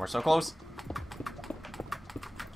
we're so close.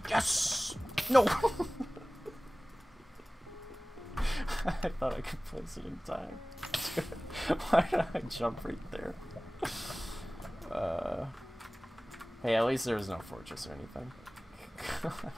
Yes! No! I thought I could place it in time. Why did I jump right there? Uh, hey, at least there was no fortress or anything.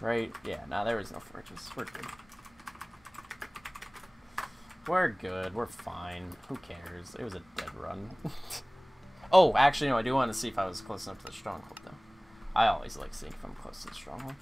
right? Yeah, nah, there was no fortress. We're good. We're good. We're fine. Who cares? It was a dead run. Oh, actually, no, I do want to see if I was close enough to the stronghold, though. I always like seeing if I'm close to the stronghold.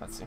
Let's see.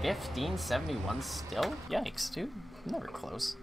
Fifteen seventy one still? Yikes, dude. Never close.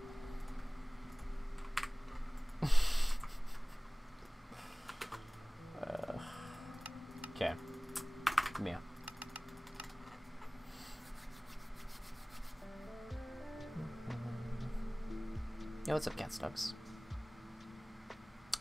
Stocks?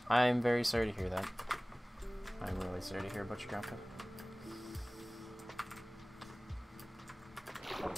I'm very sorry to hear that. I'm really sorry to hear about your grandpa.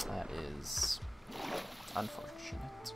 That is unfortunate.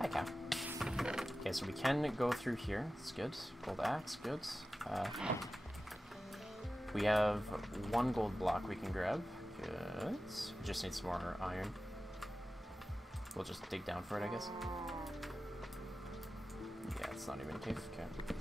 Hi, cow. Okay, so we can go through here. It's good. Gold axe, good. Uh, we have one gold block we can grab. Good. We just need some more iron. We'll just dig down for it, I guess. Yeah, it's not even a cave. Okay.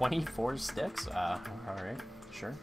24 sticks? Uh, alright, sure.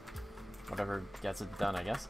Whatever gets it done, I guess.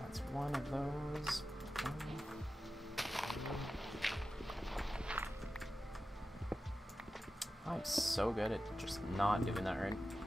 That's one of those. I'm so good at just not doing that right.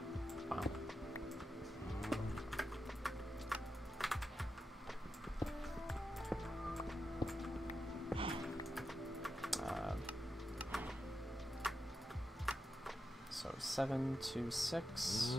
Seven to six.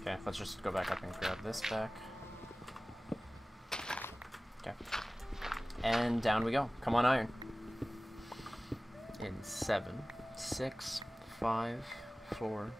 Okay, let's just go back up and grab this back. Okay. And down we go. Come on, iron. In seven, six, five, four,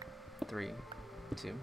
three, two,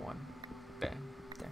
one. Bang. There.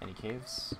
Any caves?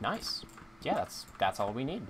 Nice. Yeah, that's that's all we need.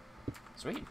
Sweet.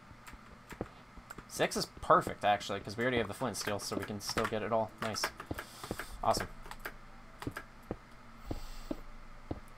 Six is perfect, actually, because we already have the flint steel, so we can still get it all. Nice. Awesome.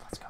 Let's go.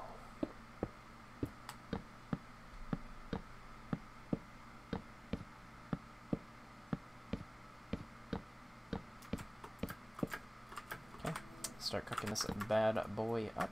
Okay. Start cooking this bad boy up.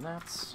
And that.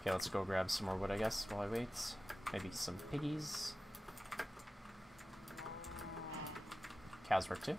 Okay, let's go grab some more wood, I guess, while I wait. Maybe some piggies. Cows work too.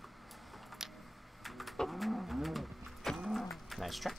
Nice try.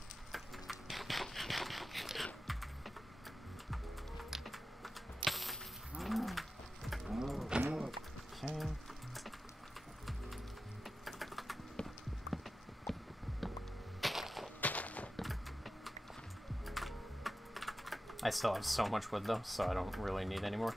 I still have so much wood though, so I don't really need any more.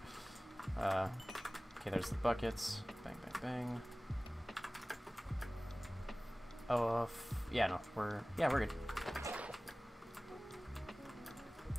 Uh, okay, there's the buckets. Bang, bang, bang. Oh, uh, yeah, no, we're, yeah, we're good.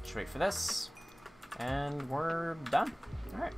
Just wait for this, and we're done. All right.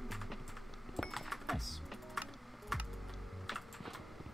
Nice.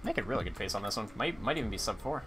Make a really good face on this one. Might, might even be sub four.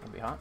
That'd be hot.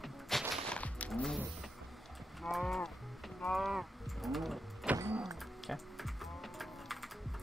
Okay.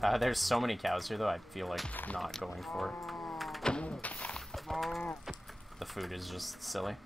Uh, there's so many cows here, though, I feel like not going for it. The food is just silly.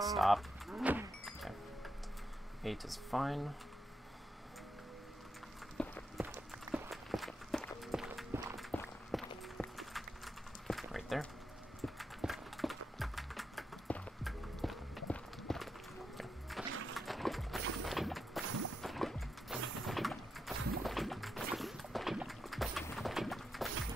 Stop. Okay. Eight is fine.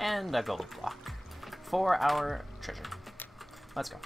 And a gold block for our treasure. Let's go.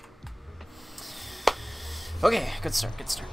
Okay, good start, good start.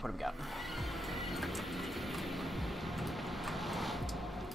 What do we got?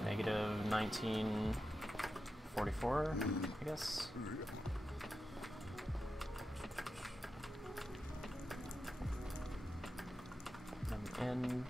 Negative 1944, I guess. And.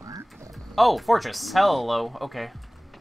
Oh, fortress. Hello. Okay.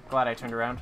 Glad I turned around.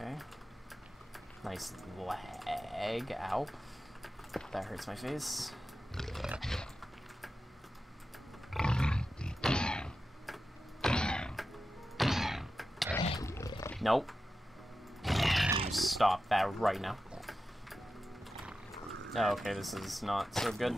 Okay. Nice leg. Ow. That hurts my face. Nope. You stop that right now. Oh, okay, this is not so good.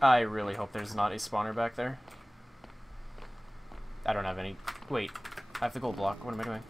I really hope there's not a spawner back there. I don't have any... Wait, I have the gold block. What am I doing?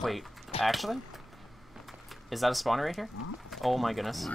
Wait, actually? Is that a spawner right here? Oh my goodness.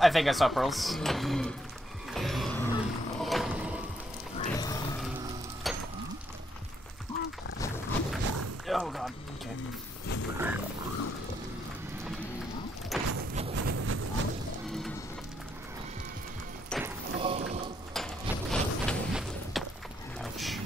I think I saw pearls. Oh god. Okay. Ouch.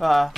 Uh.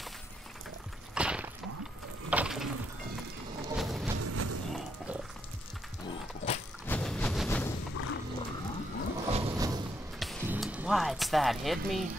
That? Hit me?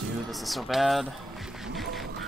Dude, this is so bad.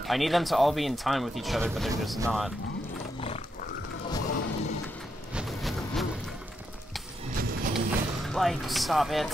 I need them to all be in time with each other, but they're just not. Like, stop it.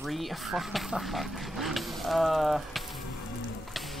Three, uh,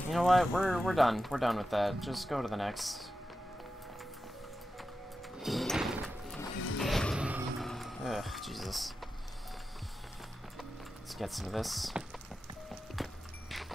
you know what? We're we're done. We're done with that. Just go to the next. Ugh, Jesus. Get some of this.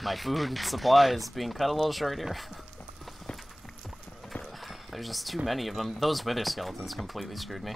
My food supply is being cut a little short here. There's just too many of them. Those wither skeletons completely screwed me.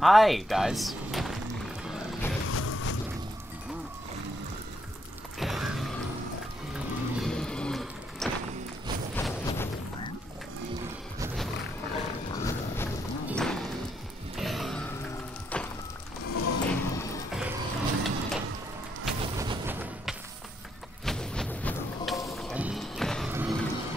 Hi, guys.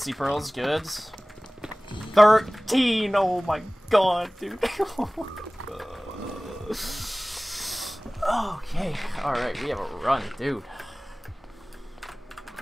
See pearls. Good. 13! Oh my god, dude. okay. Alright, we have a run, dude.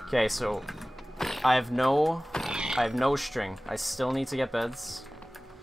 Okay, so I have no I have no string. I still need to get beds.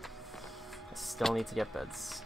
I still need to get beds.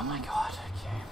Oh my god, okay.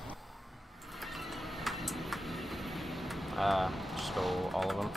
Uh, go all of them.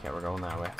Okay, we're going that way.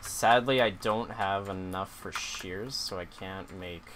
Sadly, I don't have enough for shears, so I can't make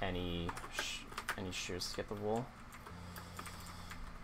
any sh any shears to get the wool.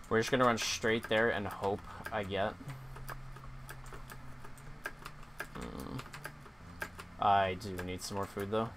We're just gonna run straight there and hope I get. Hmm. I do need some more food though.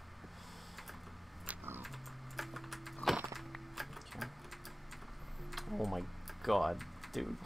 Oh my god, dude.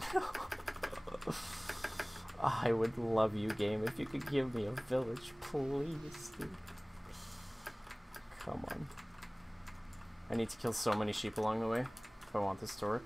I would love you, game, if you could give me a village, please, dude. Come on. I need to kill so many sheep along the way if I want this to work.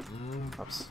Mm. Oops.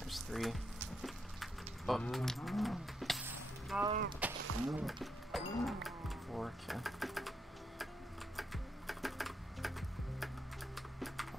There's three. Oh. Mm. Mm.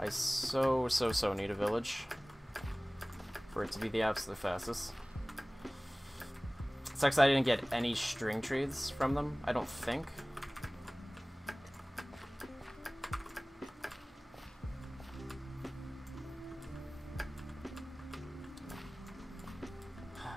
I so, so, so need a village for it to be the absolute fastest. Sucks I didn't get any string trades from them, I don't think.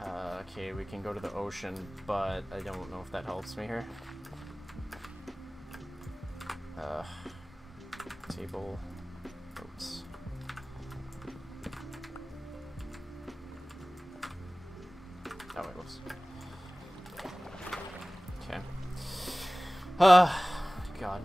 Uh, okay, we can go to the ocean, but I don't know if that helps me here. Uh, table. Uh, God.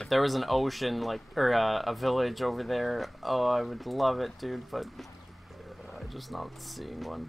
If there was an ocean, like, or uh, a village over there, oh, I would love it, dude, but uh, I'm just not seeing one.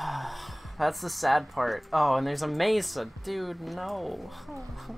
That's the sad part. Oh, and there's a mesa. Dude, no.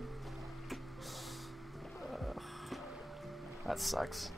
that sucks.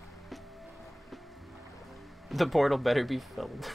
The portal better be filled.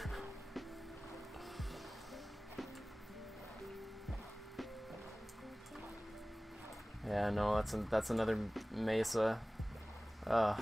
yeah, no, that's an, that's another mesa. Oh,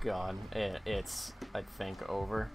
God. It, it's, I think, over.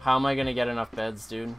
How am I gonna get enough beds, dude?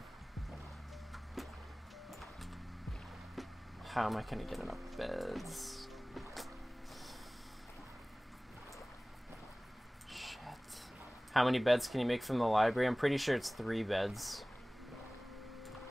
How am I gonna get enough beds? Shit. How many beds can you make from the library? I'm pretty sure it's three beds.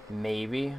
Maybe.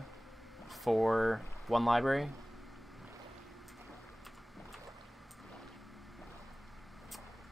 For one library.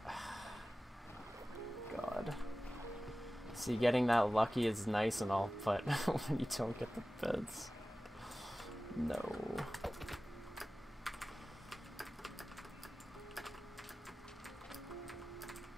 God. See, getting that lucky is nice and all, but when you don't get the beds... No.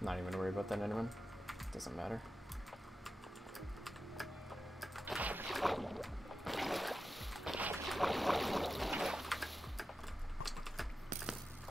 Not even worry about that Enderman. Doesn't matter.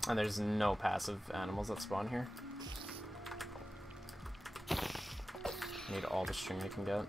And there's no passive animals that spawn here. Need all the string I can get.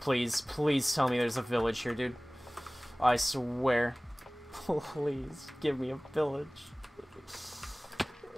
Please, please tell me there's a village here, dude. I swear. Please, give me a village.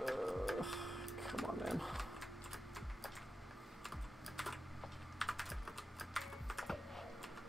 Uh, come on, man.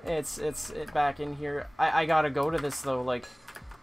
It's, it's, it back in here. I, I gotta go to this, though, like,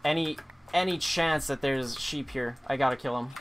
any, any chance that there's sheep here, I gotta kill them.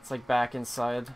It's, like, back inside.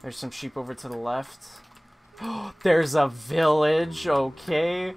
There's some sheep over to the left. There's a village, okay.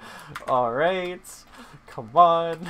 Alright. Come on.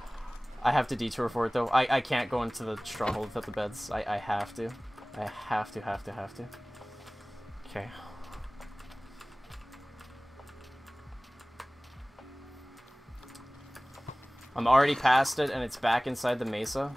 I have to detour for it, though. I, I can't go into the stronghold without the beds. I, I have to. I have to, have to, have to. Okay. I'm already past it, and it's back inside the mesa.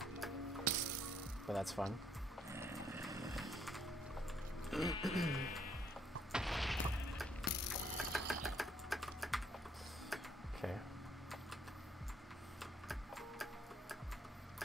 But that's fine. okay.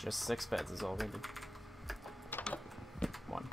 Just six beds is all we need. One.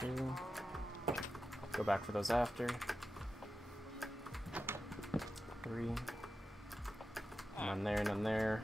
Two. Go back for those after. Three. None there, none there.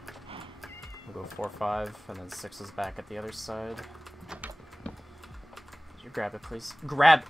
We'll go four, five, and then six is back at the other side. Could you grab it, please? Grab!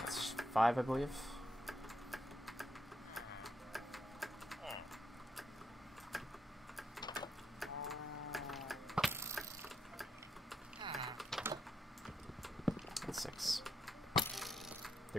That's five, I believe.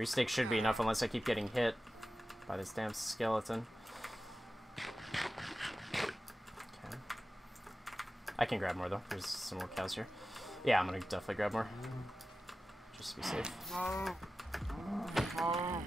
Three sticks should be enough unless I keep getting hit by this damn skeleton. Okay. I can grab more though. There's some more cows here. Yeah, I'm gonna definitely grab more. Just to be safe.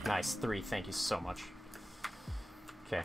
Nice, three, thank you so much. Okay.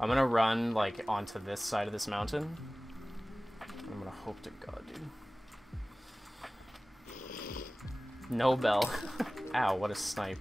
I'm gonna run, like, onto this side of this mountain. I'm gonna hope to God, dude. No bell. Ow, what a snipe.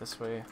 This way.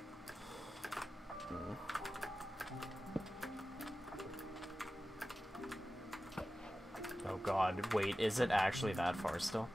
Oh god, wait, is it actually that far still?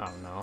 Oh no.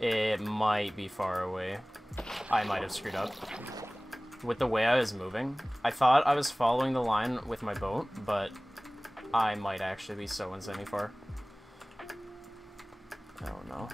It might be far away. I might have screwed up. With the way I was moving, I thought I was following the line with my boat, but I might actually be so insanely far. No.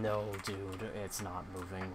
No, dude, it's not moving.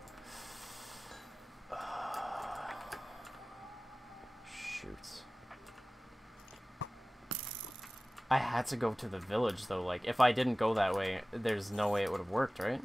Shoot. I had to go to the village, though. Like, if I didn't go that way, there's no way it would have worked, right?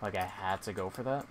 Like, I had to go for that.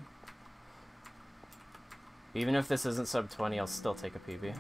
Even if this isn't sub 20, I'll still take a PB.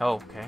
Oh, okay.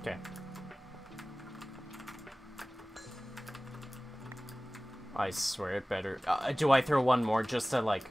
Okay. I swear it better. Uh, do I throw one more just to, like,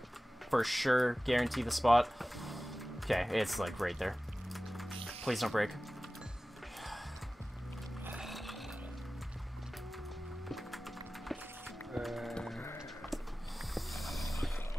for sure guarantee the spot? Okay, it's, like, right there. Please don't break. Uh,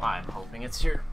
I'm hoping it's here.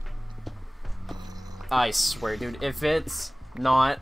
I swear, dude, if it's not,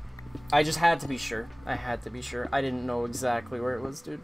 I just had to be sure. I had to be sure. I didn't know exactly where it was, dude.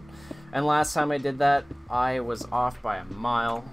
And last time I did that, I was off by a mile.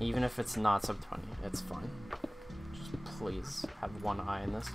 Even if it's not sub 20, it's fine. Just please have one eye in this.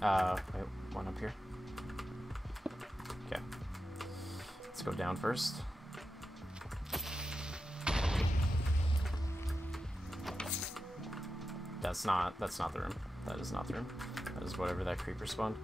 Uh, wait, one up here. Okay. Let's go down first. That's not, that's not the room. That is not the room. That is whatever that creeper spawned.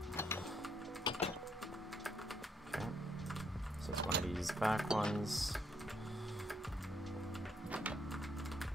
These back ones.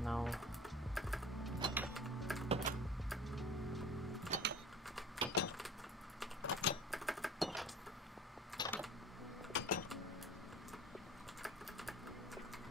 No.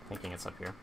Thinking it's up here.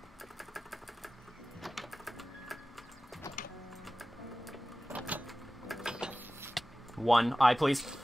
One eye, please.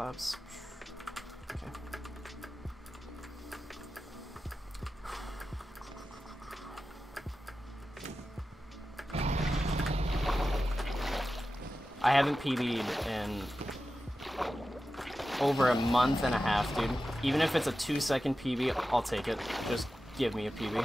Slabs. Okay. I haven't PB'd in over a month and a half, dude. Even if it's a two second PB, I'll take it. Just give me a PB.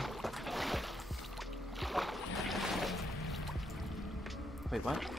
Wait, what?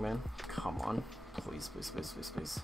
thing, man. Come on. Please, please, please, please, please.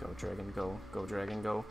Go, dragon, go. Go, dragon, go.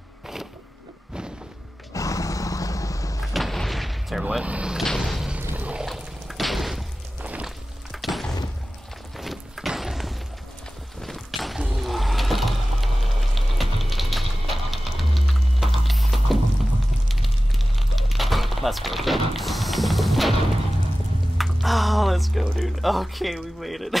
Okay, we made it.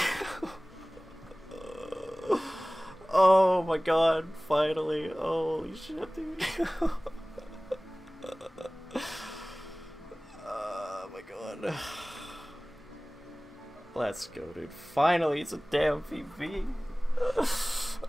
oh my god, finally. Holy shit, dude. oh my god. Let's go, dude. Finally, it's a damn PB.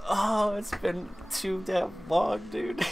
Oh, it's been too damn long, dude.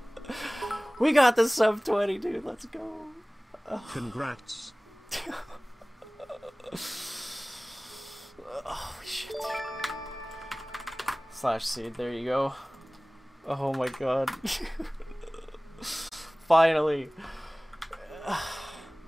we got the sub 20, dude. Let's go. Congrats. Slash seed, there you go. Oh my god. Finally.